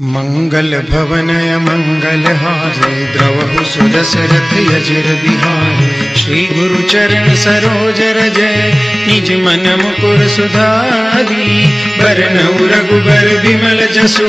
मंगल भवनय मंगल हारे, द्रवहु सुदशरथ यजिर बिहारे। श्री गुरु चरण सरोज रजय निज मन मुकुर सुधारी। बरनऊ रघुबर बिमल जसु,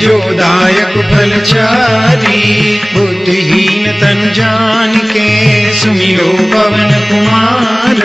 जो दायक फल चारी। बुद्धिहीन तन जान के सुमिरो पवन कुमार।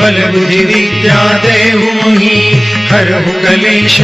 बल बुद्धि विद्या देहु मोहि हरहु कलेश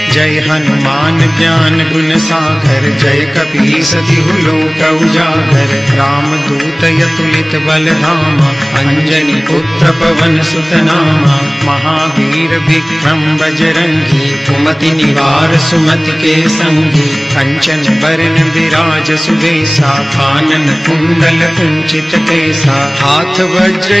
जय हनुमान ज्ञान गुण सागर, जय कपी सतिहु लोक उजागर। राम दूत यतुलित बल धामा अंजनी पुत्र पवन सुत नामा महावीर विक्रम बजरंगी, कुमति निवार सुमति के संगी। कंचन बरन विराज सुबेसा कानन कुंडल कुंचित केसा। हाथ वज्र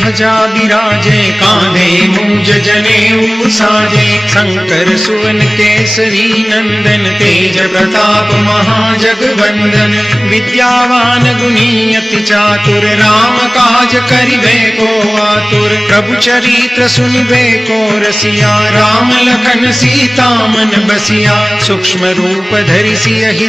ध्वजा विराजे कांधे मूज जने साजे। शंकर सुवन केसरी नंदन तेज प्रताप महाजगवंदन, विद्यावान गुणी चातुर, राम काज करिबे को आतुर, प्रभु चरित्र सुनिबे को रसिया, राम लखन सीता मन बसिया, सूक्ष्म रूप धरि सियहि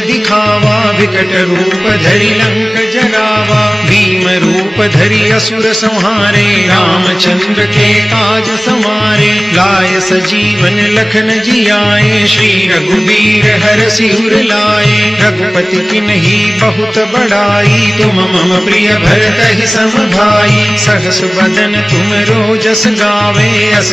दिखावा, विकट रूप धरि लंक जरावा भीम रूप धरि असुर संहारे, रामचंद्र के काज समारे, लाय सजीवन लखन जियाए। श्री रघुबीर हर सिर लाए। रघुपति की नहीं, बहुत बड़ाई। तुम मम प्रिय भरत ही सम भाई। सहस बदन तुम रोजस गावे, अस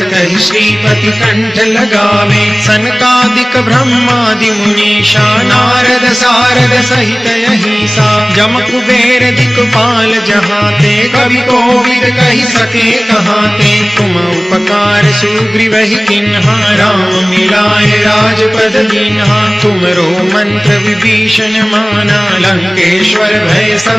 कही श्रीपति कंठ लगावे। सनकादिक ब्रह्मादि मुनीषा, नारद सारद सहित अहिसा। जम कुबेर दिक्पाल जहाते, कवि कोविद कही सके कहाते। तुम उपकार सुग्रीव ही किन्हा, राम मिलाए राजपद दीन्हा तुमरो मंत्र विभीषण माना। लंकेश्वर भय सब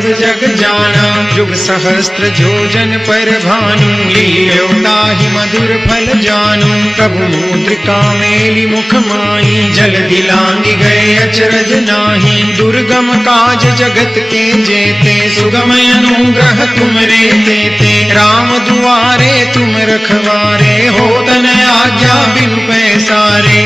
जग जाना। युग सहस्त्र जोजन पर भानु। लील्योताहि मधुर फल जानू। प्रभु मुद्रिका मेली मुख माई। जल दिलांगी गए अचरज नाही। दुर्गम काज जगत के जेते। सुगम अनुग्रह तुमरे देते। राम दुआरे तुम रखवारे। हो तन आज्ञा बिनु पैसारे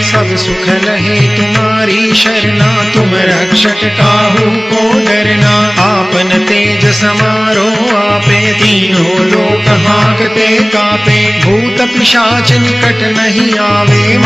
सब सुख लहे तुम्हारी शरणा, तुम रक्षक काहू को डरना। आपन तेज समारो आपे तीनों लोक हाकते, कापे। भूत पिशाच निकट नहीं आवे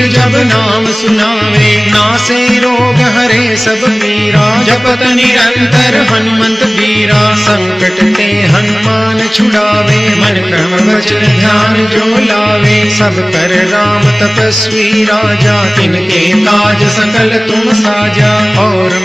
महावीर जब नाम सुनावे, नासे रोग हरे सब पीरा। जपत निरंतर हनुमंत बीरा संकट ते हनुमान छुड़ावे। मन क्रम वचन ध्यान जो लावे, सब कर राम तपस्वी राजा। तिनके ताज सकल तुम साजा, और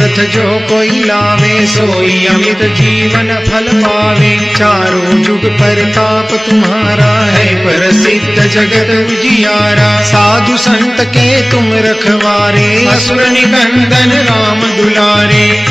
मनोरथ जो कोई लावे, सोई अमित जीवन फल पावे। चारों जुग पर ताप तुम्हारा है, प्रसिद्ध जगत जियारा साधु संत के तुम रखवारे। असुर निकंदन राम दुलारे।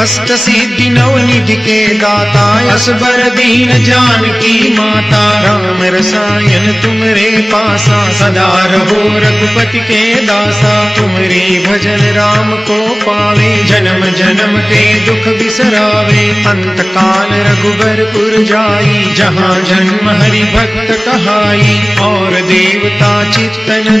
अष्ट सिद्धि नव निधि के दाता, असबर दीन जान की माता। राम रसायन तुमरे पासा, सदा रहो रघुपति के दासा। तुमरे भजन राम को पावे, जन्म जन्म के दुख बिसरावे। अंत काल रघुबरपुर जाई, जहाँ जन्म हरि भक्त कहाई। और देवता चित्तन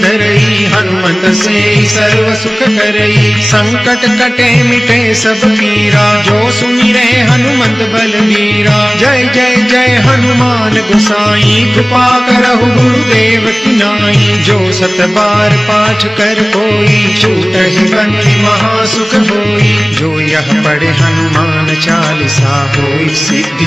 धरई, हनुमत से सर्व सुख करई। संकट कटे मिटे सब पीरा जो सुमिरे हनुमत बलबीरा जय जय जय हनुमान गोसाई। कृपा करहु गुरुदेव की नाई। जो सत बार पाठ कर कोई, छूट ही बंदी महासुख होई। जो यह पढ़े हनुमान चालीसा होई। सिद्धि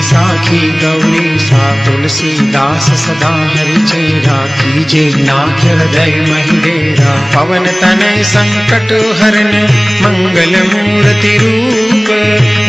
साखी गौरी सा तुलसीदास सदा हरि चेरा। कीजे नाथ हृदय महिडेरा पवन तनय संकट हरन, मंगल मूर्ति रूप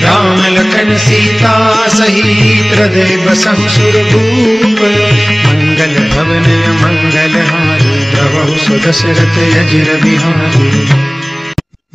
राम लखन सीता सहित बसहु सुरभूप मंगल भवन, मंगल हारी प्रभु सुदशरथ यजिर बिहारी।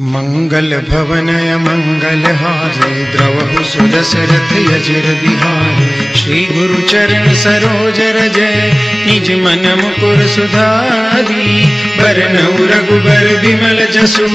मंगल भवनय मंगल हारे द्रवहु सुदशरथ यजिर बिहारे। श्री गुरु चरण सरोज जय निज मन मुकुर सुधारी। बरनऊ रघुबर विमल जसु,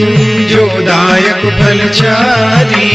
जो दायक फल चारी।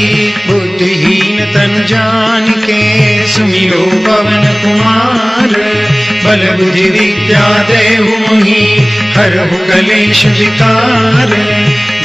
जान के सुमिरो पवन कुमार। बल बुद्धि विद्या देहु मुहि हरहु कलेश विकार।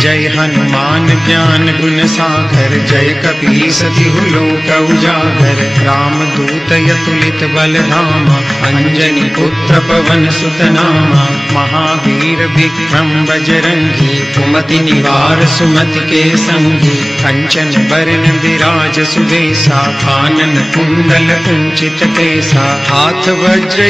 जय हनुमान ज्ञान गुण सागर, जय कपी सतिहु लोक उजागर राम दूत यतुलित बल राम अंजनी पुत्र पवन सुत नाम महावीर विक्रम बजरंगी, कुमति निवार सुमति के संगी कंचन बरन विराज सुबेसा कानन कुंडल कुंचित केसा। हाथ वज्र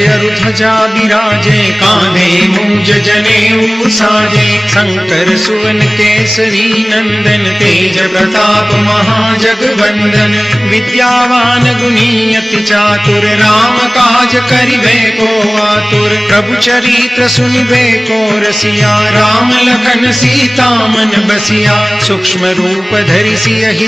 ध्वजा विराजे, कांधे मूज जने साजे। शंकर सुवन केसरी नंदन, तेज प्रताप, महाजगवंदन। विद्यावान गुणीयति चातुर, राम काज करिबे को आतुर। प्रभु चरित्र सुनिबे को रसिया राम लखन सीता मन बसिया। सूक्ष्म रूप धरि सियहि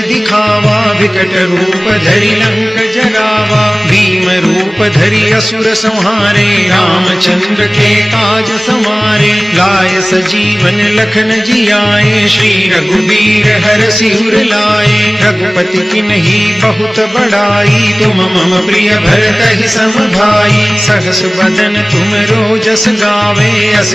दिखावा, विकट रूप धरि लंक जगावा। भीम रूप धरि असुर संहारे, रामचंद्र के काज समारे। लाय सजीवन लखन जियाए श्री रघुबीर हर सिर लाए। रघुपति की नहीं, बहुत बड़ाई। तुम मम प्रिय भरत ही सम भाई सहस बदन तुम रोजस गावे। अस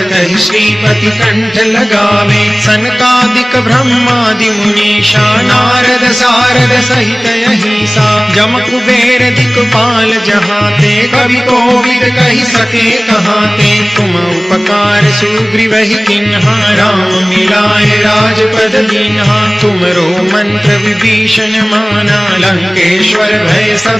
कही श्रीपति कंठ लगावे। सनकादिक ब्रह्मादि मुनीषा नारद सारद सहित अहिसा। जम कुबेर दिक्पाल जहाते। कवि कोविद कही सके कहाते। तुम उपकार सुग्रीव ही किन्हा राम मिलाए। राजपद दीन्हा तुमरो मंत्र विभीषण माना, लंकेश्वर भय सब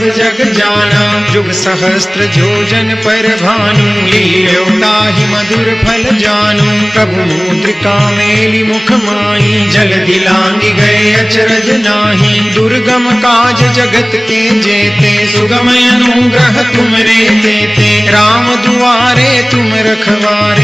जग जाना। जुग सहस्त्र जोजन पर भानु लील्योताहि मधुर फल जानू। प्रभु मुद्रिका मेली मुख माई जल दिलांगी गए अचरज नाही। दुर्गम काज जगत के जेते सुगम अनुग्रह तुम रे देते। राम दुआरे तुम रखवारे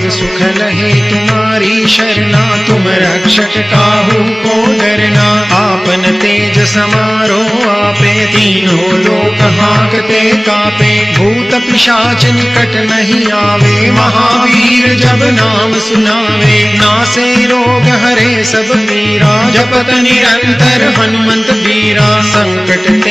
पैसारे सुख लहे तुम्हारी शरणा, तुम रक्षक काहू को डरना। आपन तेज समारो आपे तीनों लोक हाकते, कापे। भूत पिशाच निकट नहीं आवे महावीर जब नाम सुनावे, नासे रोग हरे सब पीरा। जपत निरंतर हनुमंत बीरा संकट ते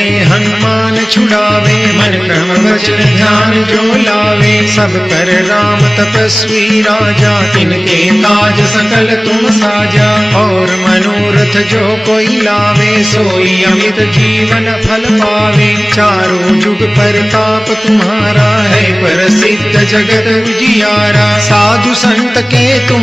हनुमान छुड़ावे, मन क्रम वचन ध्यान जो लावे। सब कर राम तपस्वी राजा, तिनके काज सकल तुम साजा। और मनोरथ जो कोई लावे, सोई अमित जीवन फल पावे। चारों जुग पर ताप तुम्हारा है, प्रसिद्ध जगत उजियारा साधु संत के तुम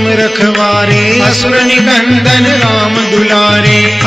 रखवारे असुर निकंदन राम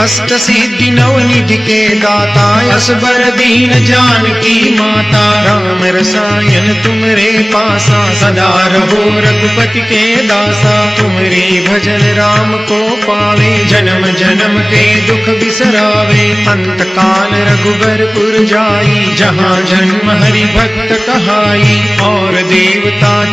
अष्ट सिद्धि नव निधि के दाता असबर दीन जान की माता। राम रसायन तुमरे पासा, सदा रहो रघुपति के दासा। तुमरे भजन राम को पावे, जन्म जन्म के दुख बिसरावे। अंत काल रघुबरपुर जाई, जहाँ जन्म हरि भक्त कहाई। और देवता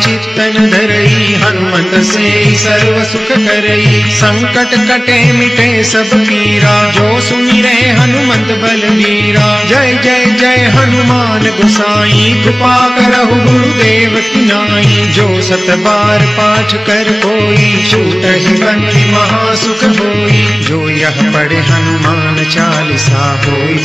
चित्तन धरई, हनुमत से सर्व सुख करई। संकट कटे मिटे सब पीरा जो सुनी रे हनुमंत बलवीरा जय जय जय हनुमान गुसाई, कृपा करहु गुरुदेव की नाई। जो सत बार पाठ कर कोई, छूट ही बंदी महासुख होई। जो यह पढ़े हनुमान चालीसा होई,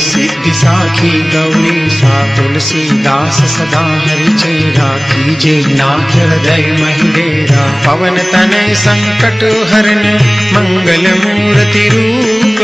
सिद्धि साखी गौरी सा तुलसीदास सदा हरि चेरा कीजे नाथ हृदय महिडेरा पवन तनय संकट हरन, मंगल मूर्ति रूप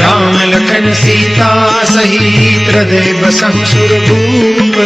राम लखन सीता सहित हृदय बसहु सुरभूप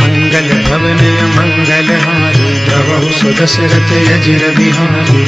मंगल भवन मंगल हारी द्रवहु सुदशरथ यजिर बिहारी।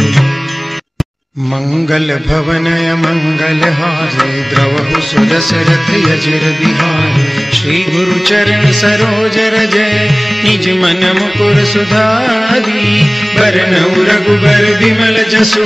मंगल भवनय मंगल हारे द्रवहु सुदशरथ यजिर बिहारी श्री गुरु चरण सरोज जय निज मन मुकुर सुधारी बरनऊ रघुबर विमल जसु,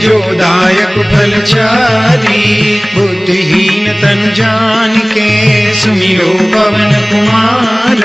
जो दायक फल चारी। बुद्धिहीन तन जान के सुमिरो पवन कुमार,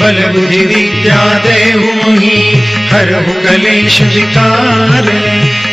बल बुद्धि विद्या देहु मोहि हरहु कलेश विकार।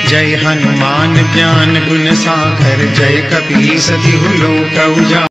जय हनुमान ज्ञान गुण सागर, जय कपी सति लोक उजा